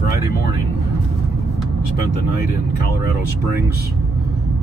Friday morning. Spent the night in Colorado Springs.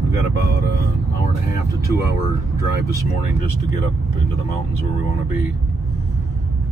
We've got about an hour and a half to two hour drive this morning just to get up into the mountains where we want to be.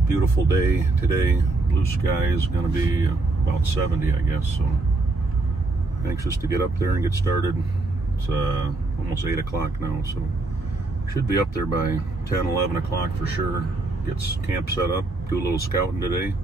Beautiful day today. Blue sky is going to be about 70, I guess. So anxious to get up there and get started. It's uh, almost 8 o'clock now, so should be up there by 10, 11 o'clock for sure. Gets camp set up, do a little scouting today,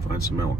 find some elk.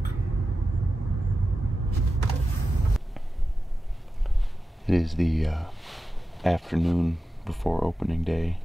It is the uh, afternoon before opening day.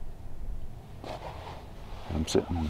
I'm sitting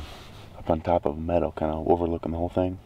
up on top of a meadow, kind of overlooking the whole thing.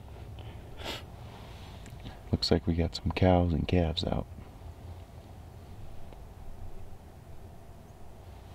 Looks like we got some cows and calves out.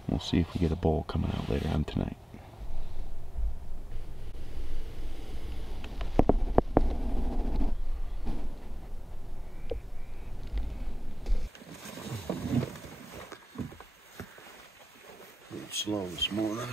We'll see if we get a bull coming out later on tonight. Slow this morning.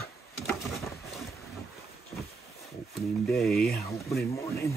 Opening day, opening morning.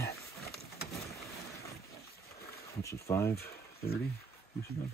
What's it, 5.30? You said?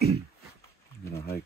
I'm gonna hike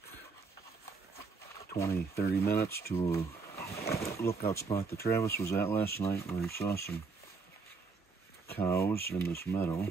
20, 30 minutes to a lookout spot that Travis was at last night where he saw some cows in this meadow.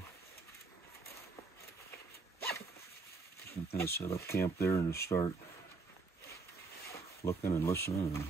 Just gonna set up camp there and just start looking and listening and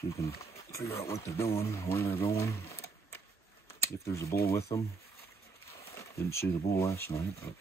so you can figure out what they're doing, where they're going, if there's a bull with them. Didn't see the bull last night, but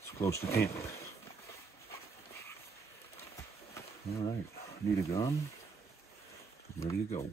it's close to camp. All right, need a gun. I'm ready to go.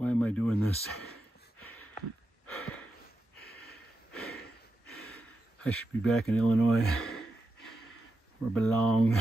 Why am I doing this? I should be back in Illinois where I belong.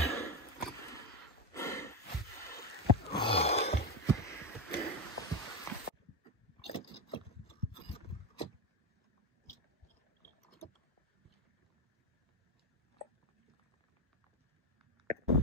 All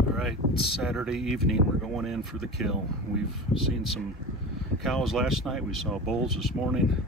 right, Saturday evening. We're going in for the kill. We've seen some cows last night. We saw bulls this morning.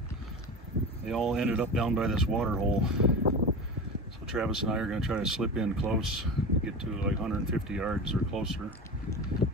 They all ended up down by this water hole. So Travis and I are going to try to slip in close, get to like 150 yards or closer.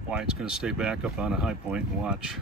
Wyatt's going to stay back up on a high point and watch.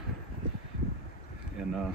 And uh,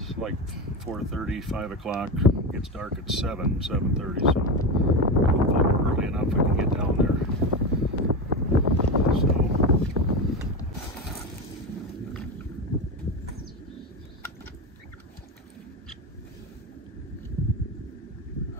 it's like 4:30, 5 o'clock. It gets dark at 7, 7:30. So hopefully early enough we can get down there. So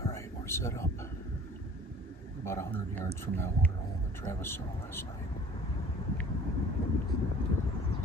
All right, we're set up. About 100 yards from that water hole that Travis saw last night.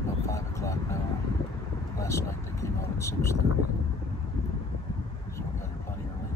About 5 o'clock now. Last night they came out at 6.30. So we got plenty early.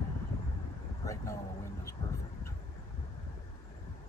Right now the wind is perfect.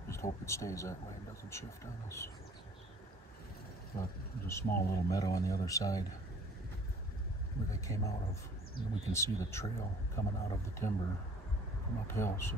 Just hope it stays that way and doesn't shift on us. But there's a small little meadow on the other side where they came out of. And we can see the trail coming out of the timber from uphill. So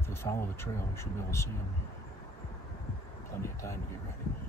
if they follow the trail, we should be able to see them. Plenty of time to get ready.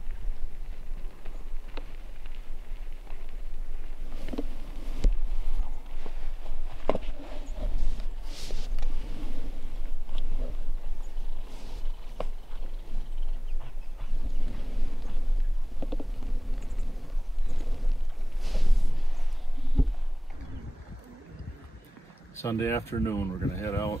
Sunday afternoon, we're gonna head out.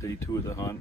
Day two of the hunt.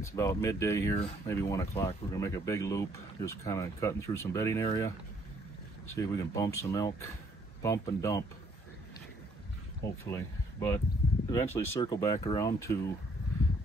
It's about midday here, maybe one o'clock. We're gonna make a big loop, just kind of cutting through some bedding area. See if we can bump some elk, bump and dump, hopefully. But eventually circle back around to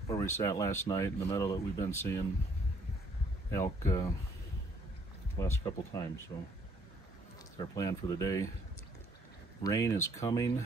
where we sat last night in the meadow that we've been seeing elk uh, last couple times. So that's our plan for the day. Rain is coming,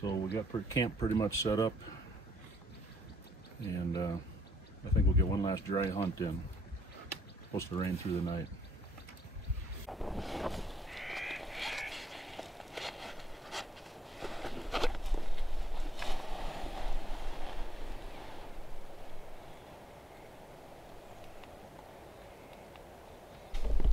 so we got camp pretty much set up, and uh, I think we'll get one last dry hunt in. Supposed to rain through the night.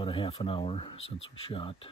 About a half an hour since we shot.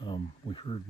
Um, we heard,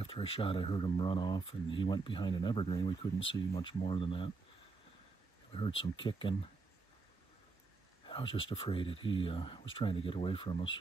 after I shot, I heard him run off and he went behind an evergreen. We couldn't see much more than that. We heard some kicking. I was just afraid that he uh, was trying to get away from us.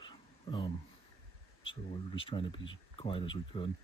Um, so we were just trying to be as quiet as we could.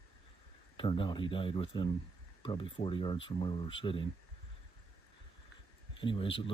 Turned out he died within probably 40 yards from where we were sitting anyways, it,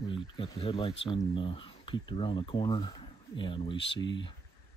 we got the headlights on, uh, peeked around the corner, and we see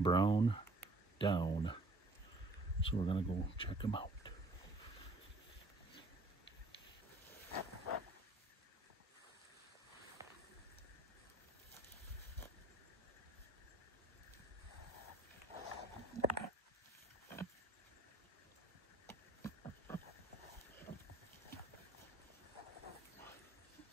Brown down. So we're gonna go check them out.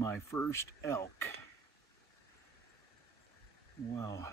My first elk. Wow.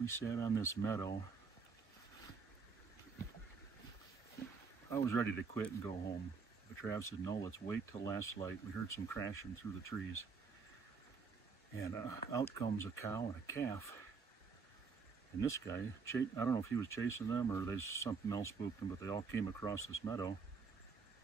We sat on this meadow. I was ready to quit and go home. But Trav said, no, let's wait till last light. We heard some crashing through the trees. And uh, out comes a cow and a calf. And this guy, I don't know if he was chasing them or they something else spooked them, but they all came across this meadow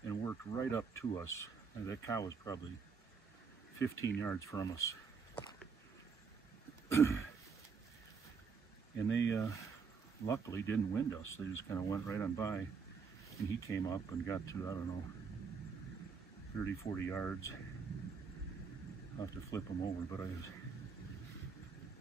and worked right up to us. That cow was probably 15 yards from us. and they uh, luckily didn't wind us. They just kind of went right on by. And he came up and got to, I don't know, 30, 40 yards. I'll have to flip him over, but I, was,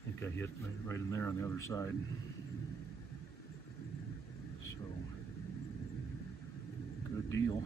I think I hit right in there on the other side. So, good deal.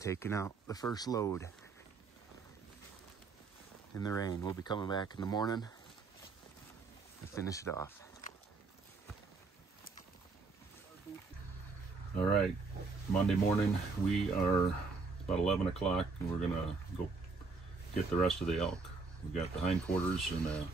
Taking out the first load in the rain. We'll be coming back in the morning to finish it off. All right, Monday morning, we are about 11 o'clock and we're gonna go get the rest of the elk. We've got the hindquarters and the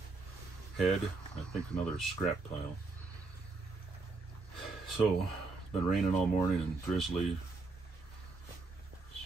head, I think another scrap pile. So, been raining all morning and drizzly,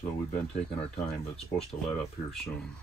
so we've been taking our time, but it's supposed to let up here soon.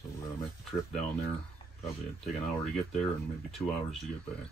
So we're gonna make the trip down there, probably take an hour to get there and maybe two hours to get back.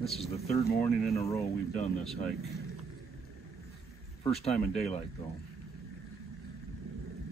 This is the third morning in a row we've done this hike. First time in daylight though.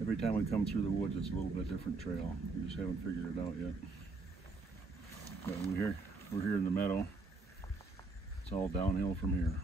Every time we come through the woods, it's a little bit different trail. We just haven't figured it out yet. But we're here, we're here in the meadow. It's all downhill from here.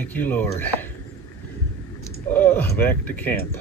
Thank you, Lord. Uh, back to camp.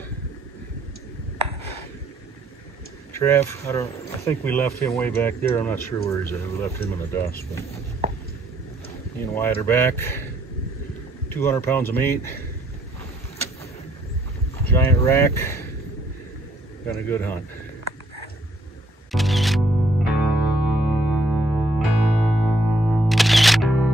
Trev, I don't. I think we left him way back there. I'm not sure where he's at. We left him in the dust, but he and Wyatt are back. 200 pounds of meat. Giant rack. Been a good hunt.